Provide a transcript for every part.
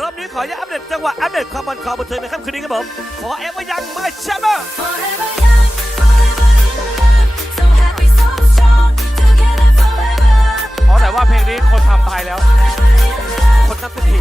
รอบนี้ขออนุญาตอัปเดตจังหวะอัปเดตความบันคอบันเทิงในค่ำคืนนี้ครับผมขอเอฟยังมาชามา Forever young, forever in love, so happy, so strong, together forever. อ๋อแต่ว่าเพลงนี้คนทำตายแล้วคนนับเป็นที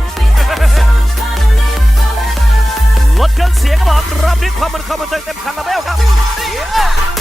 ลดเครื่องเสียงครับผมรอบนี้ความบันคอบันเทิงเต็มคันละเบลครับเ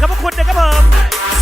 ขอบพระคุณนะครับผม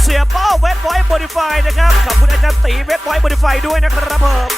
เสียเป้าเว็บไวท์โมดิฟายนะครับ ขอบคุณอาจารย์ตีเว็บไวท์โมดิฟายด้วยนะครับผม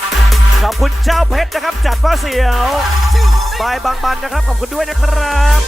ขอบคุณเจ้าเพชรนะครับ จัดว่าเสียวบายบางบันนะครับ ขอบคุณด้วยนะครับ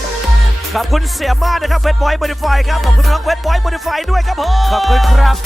ขอบคุณเสียมานะครับเว็บไวท์โมดิฟายครับขอบคุณน้องเว็บไวท์โมดิฟายด้วยครับผมขอบคุณครับ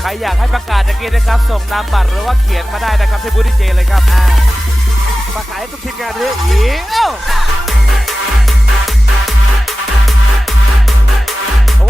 ใครอยากให้ประกาศตะกี้นะครับ ส่งนามบัตรหรือว่าเขียนมาได้นะครับที่บูธดีเจเลยครับมาขายให้ทุกทีมงานเลยเอี้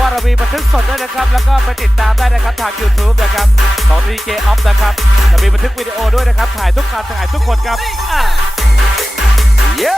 ว่าเรามีบันทึกสดด้วยนะครับ แล้วก็ไปติดตามได้นะครับทาง YouTube นะครับของ DJ Off นะครับจะมีบันทึกวิดีโอด้วยนะครับ ถ่ายทุกการถ่ายทุกคนครับอ่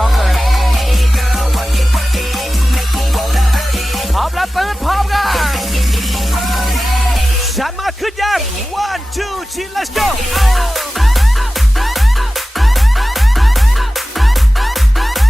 เต้องเลยพร้อมแล้วตื่นพร้อมกันฉันมาขึ้นยัง one two three let's go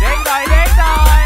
เด้งหน่อยเด้งหน่อย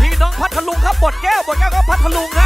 พี่น้องพัทลุงครับบดแก้วบดแก้วก็พัทลุงฮะ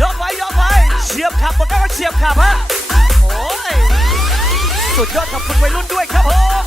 ยกไว้ยกไว้เฉียบขับบดแก้วก็เฉียบขับฮะโอ้ยสุดยอดขอบคุณวัยรุ่นด้วยครับผม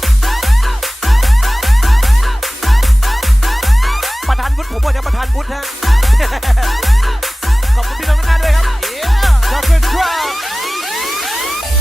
ประธานวุฒิผมบอกจะประธานวุฒิฮะขอบคุณพี่น้องทุกท่านด้วยครับขอบคุณครับ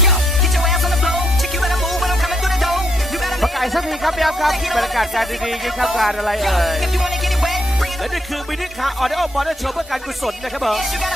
Yo, get your ass on the floor. Check you when I move when I'm coming through the door. You gotta ประกาศอีกสักทีครับพี่อัพครับบรรยากาศการดีๆกินข้าวการอะไรเอ่ย If you wanna get it wet, bring it และนี่คือมินิคาร์ออเดอร์มอเตอร์โชว์เพื่อการกุศลนะครับผม Yes, you got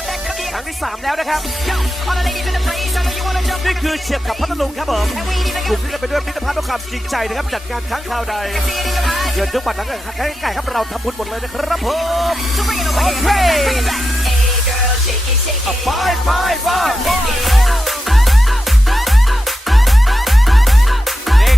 a fat cookie. ครั้งที่ 3 แล้วนะครับ Yo, all the ladies in the place, I know you wanna jump. นี่คือเฉียบขับพัทลุงครับผม And we ain't even กลุ่ม got ที่จะไปด้วยมิตรภาพและความจริงใจนะครับ จัดงานครั้งคราวใด to see it in your eyes. เงินทุกบาทหลังจากใกล้ๆครับเราทำบุญหมดเลยนะครับผม So bring it over here. Okay. Bring it back. Hey, girl, shake it, shake it. ไปไปไปเด้ง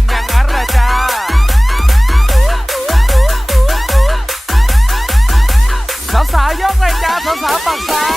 อย่างนั้นแหละจ้าสาวๆยกเลยจ้าสาวๆปักซ้าย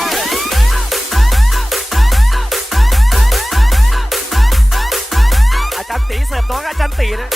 น้องอาจารย์ตีนะ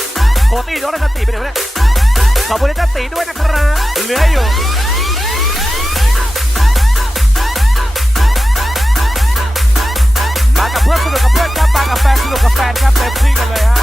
โคตี้น้องอาจารย์ตีไปไหนวะเนี่ยขอบคุณอาจารย์ตีด้วยนะครับเหลืออยู่มากับเพื่อนสนุกกับเพื่อนครับมากับแฟนสนุกกับแฟนครับเต็มที่กันเลยฮะ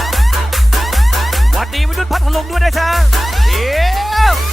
วันนี้วิรุ่นพัทลุงด้วยนะจ๊ะเดี๋ยว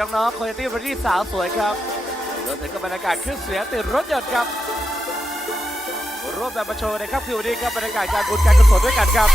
ครับบรรยาศน้องๆคอยตี้บริสาวสวยครับรวมถึงกับบรรยากาศเครื่องเสียงตื่นรถยนต์ครับร่วมแบบมาโชว์ในครับคือวันนี้ครับบรรยากาศการบุญการกุศลด้วยกันครับ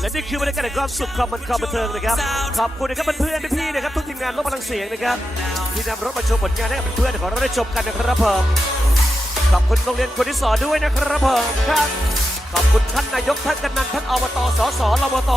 และนี่คือบรรยากาศแห่งความสุขความบันความบันเทิงนะครับ ขอบคุณนะครับเพื่อนๆพี่ๆนะครับทุกทีมงานรถพลังเสียงนะครับที่นำรถมาโชว์ผลงานให้กับเพื่อนๆของเราได้ชมกันนะครับผมขอบคุณโรงเรียนคนที่สอนด้วยนะครับผมครับขอบคุณท่านนายกท่านกำนันท่านอบตสสรบต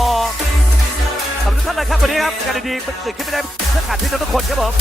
ขอบคุณทุกท่านเลยครับวันนี้ครับงานดีๆมันเกิดขึ้นไม่ได้เพื่อขาดพี่น้องทุกคนครับผม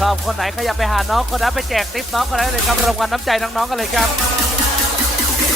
ชอบคนไหนขยับไปหาน้องคนนั้นไปแจกติ๊บน้องคนนั้นเลยครับรางวัลน้ำใจน้องๆกันเลยครับ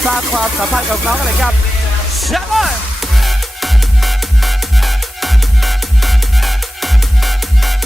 สร้างความสัมพันธ์กับน้องกันเลยครับเชื่อว่า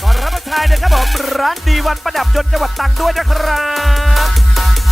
ก่อนรับประทานนะครับผมร้านดีวันประดับยนต์จังหวัดตรังด้วยนะครับ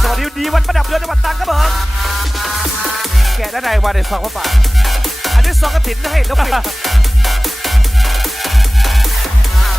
สวัสดีดีวันประดับยนต์จังหวัดตรังครับผมแกะด้านในมาเด็ดสองพระบาอันนี้ซองกระถิ่นให้นกปิด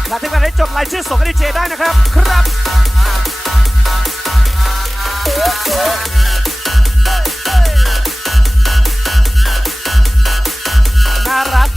หลังจากนั้นได้จดรายชื่อส่งให้ดีเจได้นะครับ ครับ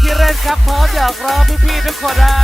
ที่เล่นครับพร้อมอยากรอพี่ๆทุกคนนะ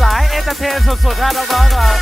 สายเอนเตอร์เทนสุดๆนะน้องๆครับ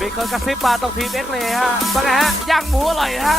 มีคนกระซิบมาตรงทีมเอ็กเลยฮะว่าไงฮะย่างหมูอร่อยฮะ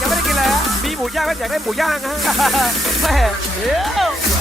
ยังไม่ได้กินเลยฮะมีหมูย่างก็อยากได้หมูย่างฮะแม่เดี๋ยว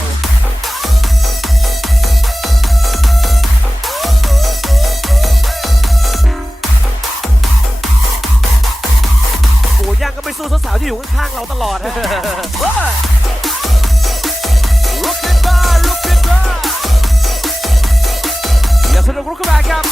สู้สาวๆที่อยู่ข้างๆเราตลอดฮะเฮ้ยลุกขึ้นมาลุกขึ้นมาอย่าสนุกลุกขึ้นมาครับ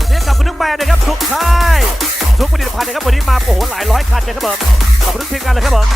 วันนี้ขอบคุณทุกแบรนด์นะครับทุกค่ายทุกผลิตภัณฑ์นะครับวันนี้มาโอ้โหหลายร้อยคันนะครับผมขอบคุณทุกทีมงานเลยครับผม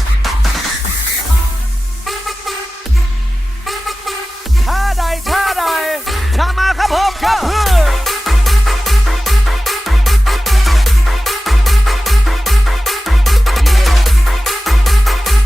อน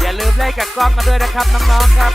อย่าลืมเล่นกับกล้องกันด้วยนะครับน้องๆครับ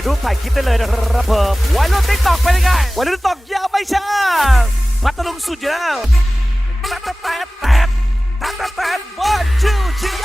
ายรูปถ่ายคลิปได้เลยนะครับผมวัยรุ่นติ๊กตอกเป็นยังไงวันนี้ตอกยาวไม่ช้าพัทลุงสุดอยู่แล้วแตะแตะแตะแตะแตะแตะแตะบอลชูชิย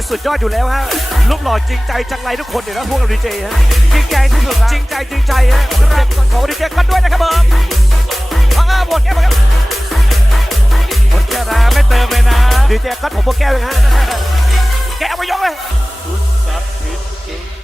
คืสุดยอดอยู่แล้วฮะลูกหล่อจริงใจจังไรทุกคนเดี๋ยวนะพวกเรดีเจฮะจริงใจที่สุดจริงใจจริงใจฮะรับขอดีเจกันด้วยนะครับผมอ่าหมดแก้วครับหมดแก้วนะไม่เติมเลยนะดีเจกันผมพวกแก้วเลยฮะแกเอาไปยกเลย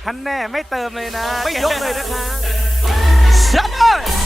ท่านแน่ไม่เติมเลยนะ ไม่ยกเลยนะคะเชิญ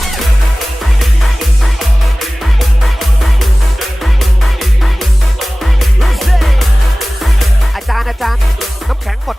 าจารย์อาจารย์น้ำแข็งหมด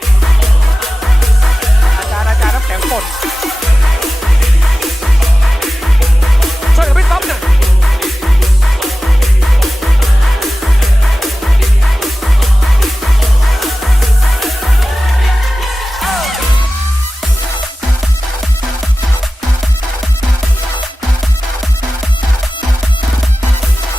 อาจารย์อาจารย์น้ำแข็งหมด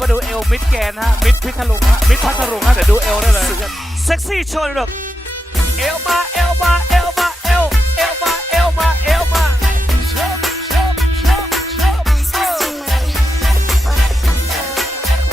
มาดูเอลมิดแกนฮะ มิดพิทลุงฮะ มิดพัทลุงฮะ เดี๋ยวดูเอลได้เลย เซ็กซี่โชว์หน่อยเอลมาเอลมาเอลมาเอลเอลมาเอลมาเอลมา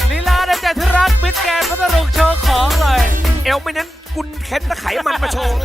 ลีลาในใจที่รักมิดแกนพัทลุงโชว์ของหน่อยเอลไม่นั้นกุนเข็นตะไขมันมาโชว์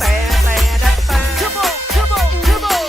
แต่แต่แต่แต่ชั่วโมงชั่วโมงชั่วโมง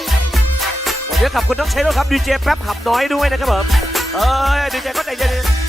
วันนี้ขอบคุณน้องเชนด้วยครับดีเจแป๊บหับน้อยด้วยนะครับผม เอ้ยดีเจก็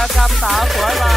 แล้วครับสาวสวยมา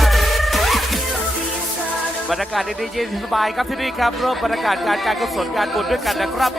บรรยากาศดีๆเย็นสบายครับที่นี่ครับร่วมบรรยากาศการการกุศลการบุญด้วยกันนะครับ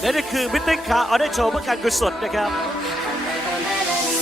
และนี่คือมิทติ้งคาร์ออเดอร์โชว์เพื่อการกุศลนะครับ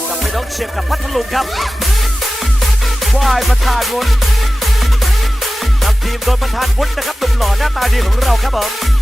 กับพี่น้องเชียงกับพัทลุงครับฝ่ายประธานวุฒินำทีมโดยประธานวุฒินะครับหนุ่มหล่อหน้าตาดีของเราครับผม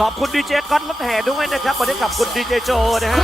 ขอบคุณดีเจก๊อตรถแห่ด้วยนะครับวันนี้ขอบคุณดีเจโจนะฮะ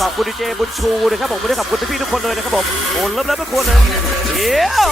ขอบคุณดีเจบุญชูนะครับผมวันนี้ขอบคุณพี่ๆทุกคนเลยนะครับผมโอ้เริ่มเริ่มทุกคนเลยเดี๋ยว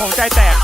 ผมใจแตก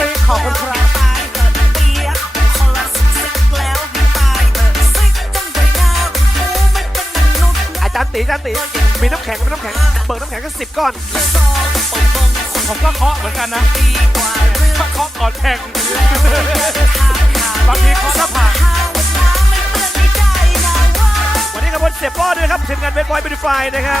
กันสิบก้อนซองปกป้องคนผมก็เคาะเหมือนกันนะดีกว่าเรื่องเคาะก่อนแข่งแล้วทางข่าวบางทีเคาะหน้าผากหาว่าน้ำไม่เปื้อนไม่ได้นะว่าวันนี้กับวันเสียป้อด้วยครับทีมงานเวทบอยบิฟายนะครับ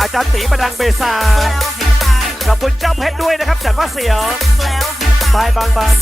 อาจารย์ตีประดังเบซาแล้วให้ตายขอบคุณเจ้าเพชรด้วยนะครับจัดว่าเสียวแล้วให้ตายบายบางบาง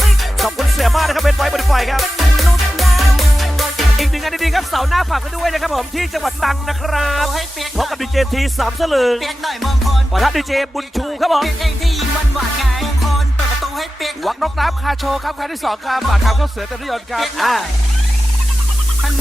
ขอบคุณเสียมากนะครับเวทบอยบิฟายครับมนุษย์นะมึงอีกหนึ่งนึ่งงานดีๆครับเสาร์หน้าฝากกันด้วยนะครับผมที่จังหวัดตรังนะครับเอาให้เปียกพบกับดีเจทีสามสลึงเปียกหน่อยมองคนปะทะดีเจบุญชูครับผมเปียกเองที่ยิงวันหวานไงมองคนเปิดประตูให้เปียกวักนกน้ำคาโชว์ครับครั้งที่สองครับฝากครับเข้าเสือเต็มรถยนต์ครับอ่า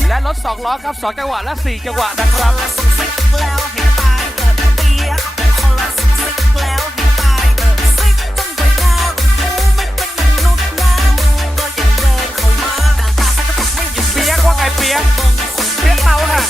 และรถสองล้อครับสองจังหวะและสี่จังหวะนะครับละสุกซิกแล้วให้ตายเปิดเปียกคนละสุกซิกแล้วให้ตายเปิดซิกต้องไปดาวกูไม่เป็นมนุษย์แล้วก็ยังเดินเข้ามาต่างตาสักกระตุกไม่หยุดเปียกว่าไงเปียกบงคนเปียกเมาค่ะ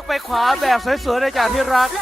กไปขวาแบบสวยๆเลยจากที่รัก floor.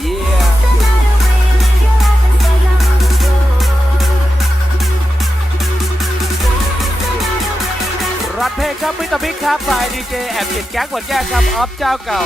เยี่ย The night away, live your life and stay on the floor. The night away, รัดเพลงครับมิตรมิกครับบายดีเจแอบเจ็ดแก๊งหมดแก้งครับออฟเจ้าเก่า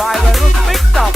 บายวัยรุ่นติ๊กต็อก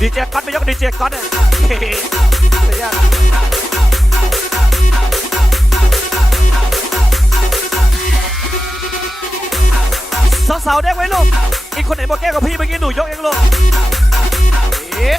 ดีเจก๊อตไปยกดีเจก๊อตอะเฮ้เสียงสาวๆได้ไว้ลูก อีกคนไหนบอกแก้วกับพี่เมื่อกี้หนูยกเองลูกเอ๊ะ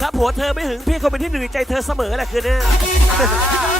ถ้าผัวเธอไม่หึงพี่คงเป็นที่หนึ่งในใจเธอเสมอแหละคืนนี้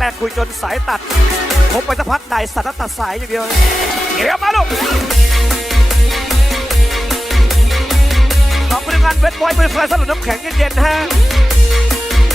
แรกๆคุยจนสายตัดผมไปสักพักได้สัตว์ตัดสายอย่างเดียวเดี๋ยวมาลูกขอบคุณงานเวทบอยบริษัทสนุนน้ำแข็งเย็นๆฮะ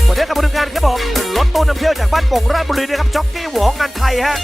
วันนี้กับบริกานครับผมรถตู้นำเที่ยวจากบ้านโป่งราชบุรีนะครับจ็อกกี้หวงงานไทยฮะ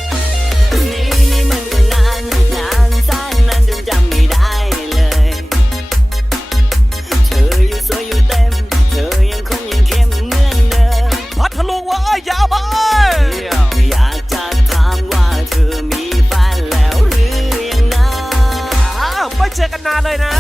เลยนะ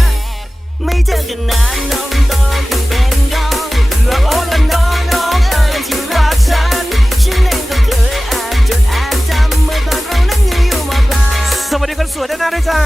ไม่เจอกันนานน้องโตขึ้นเป็นน้องแล้วโอ้ละน้องน้องเอ๋ยที่รักฉัน ฉันเองก็เคยแอบจดแอบจำเมื่อตอนเรานั้นยังอยู่มาปลายสวัสดีคนสวยด้านหน้าด้วยจ้า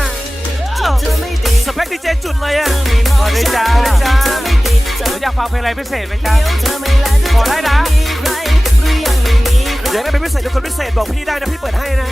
เธอไม่ติดสเปคดีเจจุดเลยอะเธอไม่มองสวัสดีจ้าฉันเธอไม่ติดเธหอนูอยากฟังเพลงอะไรพิเศษไหมจ๊ะเดียวเธอไม่แลเธอขอได้นะมีใครหรือยังไม่มีใครอยากได้เป็นพิเศษทุกคนพิเศษบอกพี่ได้นะพี่เปิดให้นะ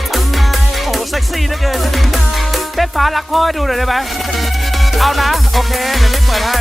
โอ้เซ็กซี่เหลือเกิน เต้นฟ้ารักพ่อให้ดูหน่อยได้ไหมเอานะ โอเค เดี๋ยวพี่เปิดให้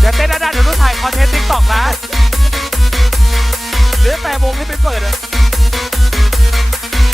เดี๋ยวเต้นด้านๆเดี๋ยวรู้ถ่ายคอนเทนต์ติ๊กต็อกนะเหลือแต่วงที่ไปเปิดอะ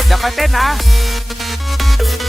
เดี๋ยวคอยเต้นนะ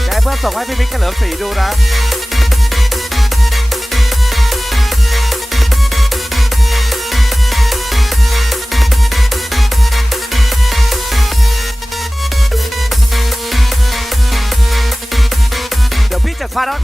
เดี๋ยวให้เพื่อนส่งให้พี่มิกเฉลิมศรีดูนะ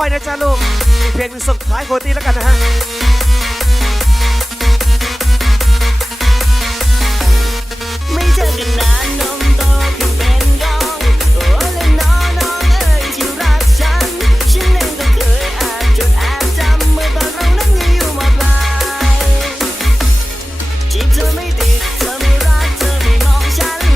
อยนะจ้าลูกมีเพลงหนึงส่งท้ายโคตี้แล้วกันนะฮะ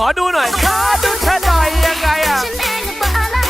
อะไรอะไรก็ต้องต้องขอขอดูหน่อย ขอดูเธอหน่อยยังไงอะ ฉันเองก็บ้าละ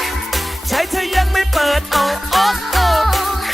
ใช้เธอยังไม่เปิดโอ้โอ้โอ้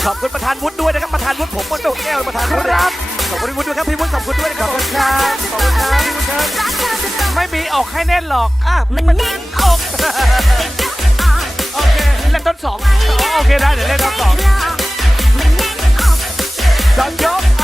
ขอบคุณประธานวุฒิด้วยนะครับ ประธานวุฒิผมมันโดดแก้วประธานวุฒิครับ ขอบคุณพี่วุฒิด้วยครับ พี่วุฒิขอบคุณด้วยนะครับขอบคุณครับขอบคุณครับพี่วุฒิครับรักเธอจะต้องไม่มีออกให้แน่นหรอกอะมันมันนิ่งอกแต่ก็อ่อนโอเคเล่นต้นสองอ๋อโอเคได้เดี๋ยวเล่นต้นสองมันนิ่งอกจอนยก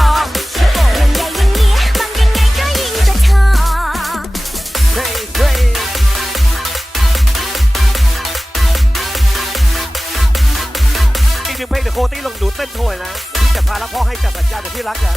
อีกหนึ่งเพลงเดี๋ยวโคตี้ลงดูเต้นโชว์หน่อยนะที่จะพาแล้วพ่อให้จับสัญญาจากที่รักนะ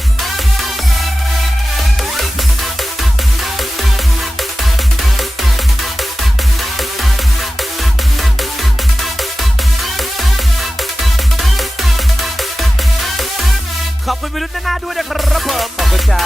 ขอบคุณวิรุณหน้าด้วยนะครับผมขอบคุณจ้า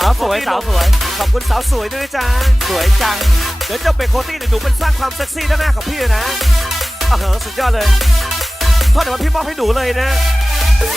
สาวสวยสาวสวย ขอบคุณสาวสวยด้วยนะจ้าสวยจัง เดี๋ยวเจ้าเป็นโคตี้เนี่ยหนูเป็นสร้างความเซ็กซี่ด้านหน้าของพี่เลยนะอ่าเหอะสุดยอดเลย พราะเดี๋ยวพี่มอบให้หนูเลยนะดู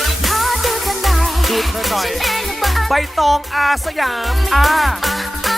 เธอหน่อยจ่อยฉันเองก็บ้าใบตองอาสยามอา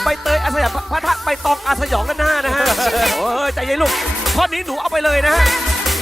ใบเตยอาสยามพระทะใบตองอาสยองกันหน้านะฮะโอ้ยใจเย็นลูกข้อนี้หนูเอาไปเลยนะฮะ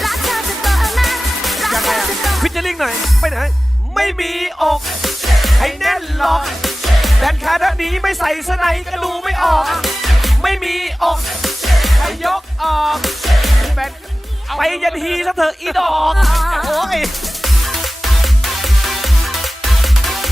รักเธอจะต้องนะรักเธอจะต้องฟิชเชอร์ลิงหน่อยไปไหนไม่มีอกให้แน่นหรอกแดนขาด้านนี้ไม่ใส่สไนก็ดูไม่ออก ไม่มีอกให้ยกออก ไปยันฮีซะเถอะอีดอกโอ้ย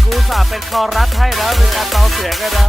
กูสาเป็นคอรัสให้แล้วมีการเบาเสียงกันนะ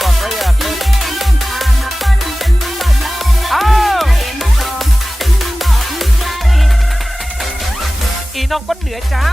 บอกก็อยากเล่นอ้าวอีน้องก้นเหนือเจ้า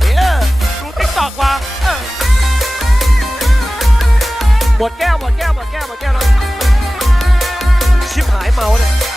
เออดูติ๊กตอกว่ะเออหมดแก้วหมดแก้วหมดแก้วหมดแก้วแล้ว ชิบหายเมาเนี่ย